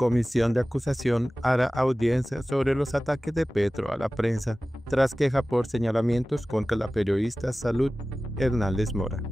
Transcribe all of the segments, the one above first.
comisión de acusación hará audiencia sobre los ataques de Petro a la prensa tras queja por señalamientos contra la periodista Salud Hernández Mora.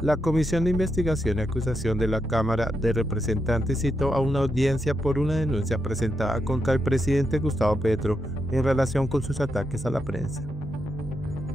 La Comisión de Investigación y Acusación de la Cámara de Representantes citó a una audiencia por una denuncia presentada contra el presidente Gustavo Petro en relación con sus ataques a la prensa.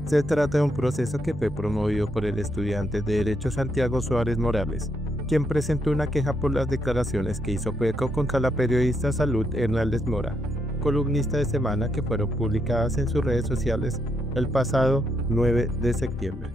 Se trata de un proceso que fue promovido por el estudiante de Derecho Santiago Suárez Morales, quien presentó una queja por las declaraciones que hizo Petro contra la periodista Salud Hernández Mora, columnista de semana que fueron publicadas en sus redes sociales el pasado 9 de septiembre.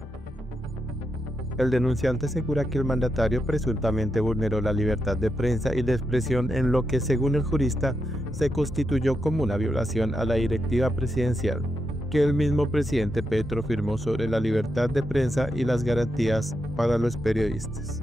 El denunciante asegura que el mandatario presuntamente vulneró la libertad de prensa y de expresión en lo que, según el jurista, se constituyó como una violación a la directiva presidencial que el mismo presidente Petro firmó sobre la libertad de prensa y las garantías para los periodistas.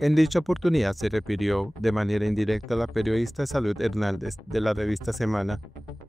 En dicha oportunidad se refirió de manera indirecta a la periodista Salud Hernández de la revista Semana,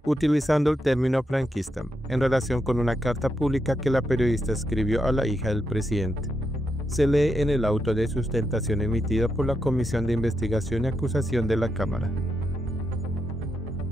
utilizando el término franquista en relación con una carta pública que la periodista escribió a la hija del presidente. Se lee en el auto de sustentación emitido por la Comisión de Investigación y Acusación de la Cámara.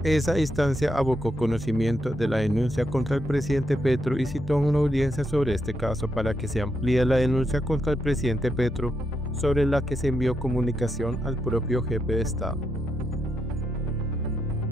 Esa instancia abocó conocimiento de la denuncia contra el presidente Petro y citó una audiencia sobre este caso para que se amplíe la denuncia contra el presidente Petro sobre la que se envió comunicación al propio jefe de Estado.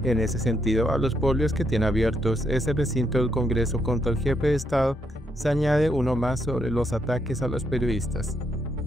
En ese sentido, a los polios que tiene abiertos ese recinto del Congreso contra el jefe de Estado, se añade uno más sobre los ataques a los periodistas,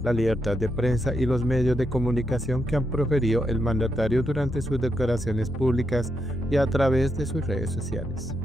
la libertad de prensa y los medios de comunicación que han proferido el mandatario durante sus declaraciones públicas y a través de sus redes sociales.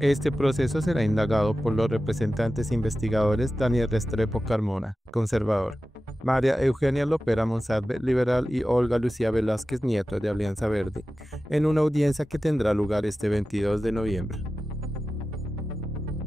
Este proceso será indagado por los representantes investigadores Daniel Restrepo Carmona, conservador, María Eugenia Lopera Monsalve, liberal, y Olga Lucía Velázquez Nieto, de Alianza Verde, en una audiencia que tendrá lugar este 22 de noviembre.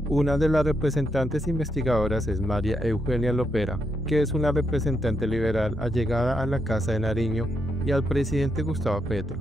Una de las representantes investigadoras es María Eugenia Lopera, que es una representante liberal allegada a la Casa de Nariño y al presidente Gustavo Petro.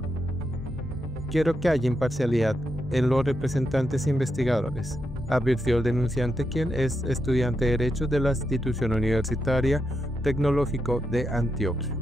Quiero que haya imparcialidad en los representantes investigadores, advirtió el denunciante quien es estudiante de Derecho de la institución universitaria tecnológico de Antioquia.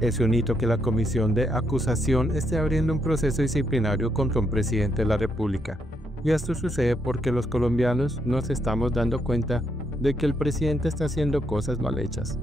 Es un hito que la comisión de acusación esté abriendo un proceso disciplinario contra un presidente de la República, y esto sucede porque los colombianos nos estamos dando cuenta de que el presidente está haciendo cosas mal hechas.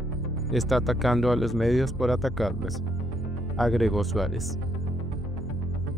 Está atacando a los medios por atacarlos, agregó Suárez.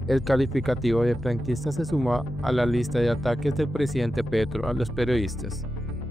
El calificativo de franquista se sumó a la lista de ataques del presidente Petro a los periodistas,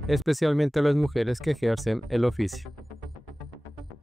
especialmente a las mujeres que ejercen el oficio.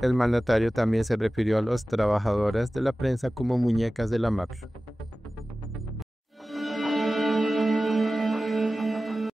El mandatario también se refirió a las trabajadoras de la prensa como muñecas de la mafia.